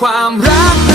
ความรัก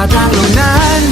ท่าทางเหล่านั้น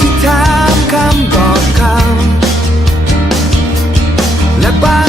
ที่ถามคำตอบคำและบ้า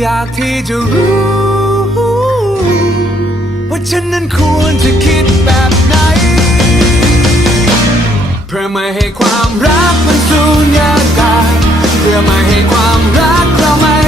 อยากที่จะรู้ ว่าฉันนั้นควรจะคิดแบบไหน เพื่อไม่ให้ความรักมันสูญยากาศเพื่อไม่ให้ความรักเราไม่